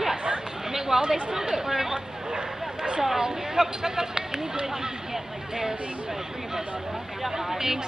Yes. I mean, well, they still do. So, anybody you can get, like, three of us. Thanks.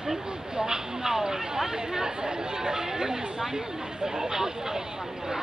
People don't know what happens when you sign your walk away from your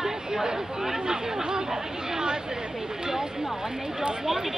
They don't know, and they don't want to.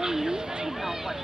They need to know what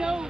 no.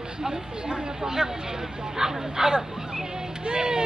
Over. Yay!